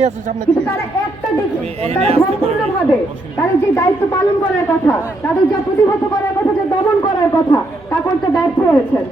নিয়ে আসেন সামনে তারা একটা দিকে তারা সম্পূর্ণভাবে তাদের যে দায়িত্ব পালন করার কথা তাদের যা প্রতিহত করার কথা যে দমন করার কথা তা করতে ব্যর্থ হয়েছেন।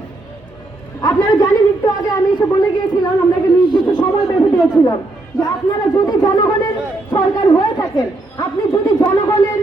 আপনারা জানেন একটু আগে আমি এসে বলে গিয়েছিলাম আপনাকে নির্দিষ্ট সময় বেঁধে দিয়েছিলাম যে আপনারা যদি জনগণের সরকার হয়ে থাকেন আপনি যদি জনগণের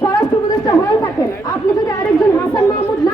স্বরাষ্ট্র উপদেষ্টা হয়ে থাকেন আপনি যদি আরেকজন হাসান মাহমুদ না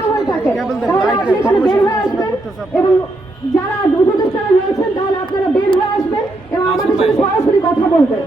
সরাসরি কথা বলবেন।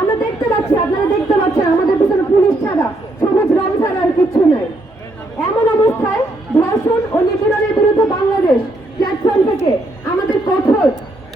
আমরা দেখতে পাচ্ছি, আপনারা দেখতে পাচ্ছেন, আমাদের পিছনে পুলিশ ছাড়া সবুজ রং ছাড়া আর কিচ্ছু নেই। এমন অবস্থায় ধর্ষণ ও নিপীড়নের বিরুদ্ধে বাংলাদেশ প্ল্যাটফর্ম থেকে আমাদের কঠোর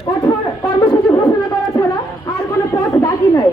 কঠোর কর্মসূচি ঘোষণা করা ছাড়া আর কোনো পথ বাকি নাই।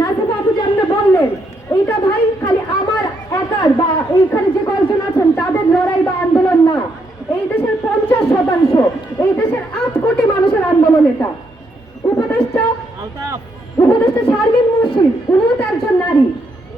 নাসিফা আপু যেমন বললেন, এইটা ভাই খালি আমার একার বা এইখানে যে কয়েকজন আছেন, তাদের লড়াই বা আন্দোলন না। এই দেশের পঞ্চাশ শতাংশ, এই দেশের আট কোটি মানুষের আন্দোলন এটা। উপদেষ্টা শারমিন মুর্শিদ, উনিও তো একজন নারী।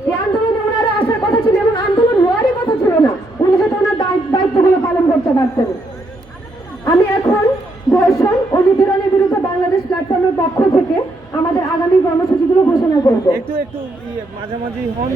এই আন্দোলনে ওনারও আসার কথা ছিল এবং আন্দোলন হওয়ারই কথা ছিল না। উনি যাতে ওনার দায়িত্বগুলো পালন করতে পারতেন। আমি এখন ধর্ষণ ও নিপীড়নের বিরুদ্ধে বাংলাদেশ প্ল্যাটফর্মের পক্ষ থেকে আমাদের আগামী কর্মসূচিগুলো ঘোষণা করব। একটু একটু ইয়ে মাঝামাঝি হন